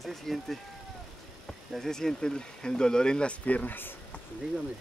se siente, ya se siente el, el dolor en las piernas. Dígame, si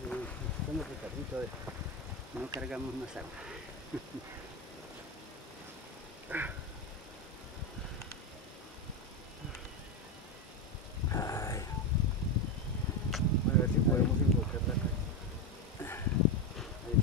estamos carrito, no cargamos más agua. Ay, A ver si podemos encontrar la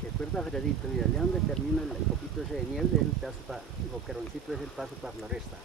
¿se acuerda Fredito? Mira, de donde termina el, poquito ese de nieve, es el paso para, el boqueroncito es el paso para Floresta.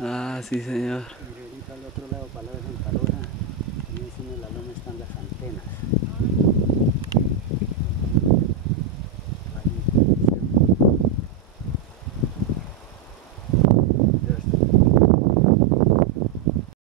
Ah, sí, señor. Mire, ahorita al otro lado, para la de Santa Rosa, ahí encima de la loma están las antenas.